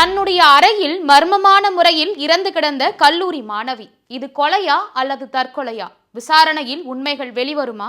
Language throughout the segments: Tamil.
தன்னுடைய அறையில் மர்மமான முறையில் இறந்து கிடந்த கல்லூரி மாணவி. இது கொலையா அல்லது தற்கொலையா? விசாரணையில் உண்மைகள் வெளிவருமா?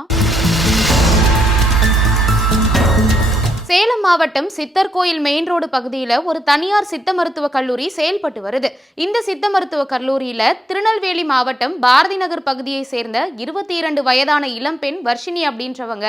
சேலம் மாவட்டம் சித்தர் கோயில் மெயின் ரோடு பகுதியில் ஒரு தனியார் சித்த மருத்துவ கல்லூரி செயல்பட்டு வருது. இந்த சித்த மருத்துவ கல்லூரியில் திருநெல்வேலி மாவட்டம் பாரதி நகர் பகுதியை சேர்ந்த இருபத்தி இரண்டு வயதான இளம்பெண் வர்ஷினி அப்படின்றவங்க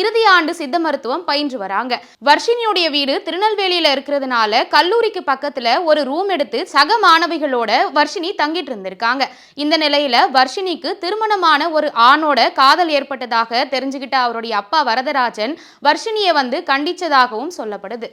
இறுதி ஆண்டு சித்த மருத்துவம் பயின்று வராங்க. வர்ஷினியுடைய வீடு திருநெல்வேலியில் இருக்கிறதுனால கல்லூரிக்கு பக்கத்தில் ஒரு ரூம் எடுத்து சக மாணவிகளோட வர்ஷினி தங்கிட்டு இருந்திருக்காங்க. இந்த நிலையில வர்ஷினிக்கு திருமணமான ஒரு ஆணோட காதல் ஏற்பட்டதாக தெரிஞ்சுக்கிட்ட அவருடைய அப்பா வரதராஜன் வர்ஷினியை வந்து கண்டிச்சதாகவும் சொல்லப்படுது.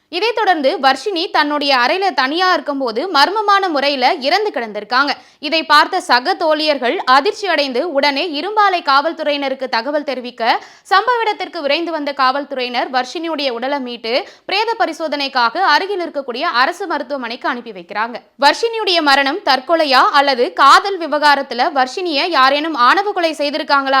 இதைத் தொடர்ந்து வர்ஷினி தன்னுடைய அறையில தனியா இருக்கும்போது மர்மமான முறையில இறந்து கிடந்திருக்காங்க. இதை பார்த்த சக தோழியர்கள் அதிர்ச்சி அடைந்து உடனே இரும்பாலை காவல்துறையினருக்கு தகவல் தெரிவிக்க சம்பவ இடத்திற்கு விரைந்து வந்த காவல்துறையினர் வர்ஷினியுடைய உடலை மீட்டு பிரேத பரிசோதனைக்காக அருகில் இருக்கக்கூடிய அரசு மருத்துவமனைக்கு அனுப்பி வைக்கிறாங்க. வர்ஷினியுடைய மரணம் தற்கொலையா அல்லது காதல் விவகாரத்துல வர்ஷினியை யாரேனும் ஆணவ கொலை செய்திருக்காங்களா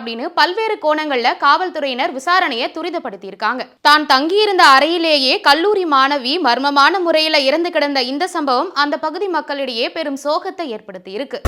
அப்படின்னு பல்வேறு கோணங்கள்ல காவல்துறையினர் விசாரணையை துரிதப்படுத்தியிருக்காங்க. தான் தங்கியிருந்த அறையிலேயே கல்லூரி மாணவி மர்மமான முறையில் இறந்து கிடந்த இந்த சம்பவம் அந்த பகுதி மக்களிடையே பெரும் சோகத்தை ஏற்படுத்தி இருக்கு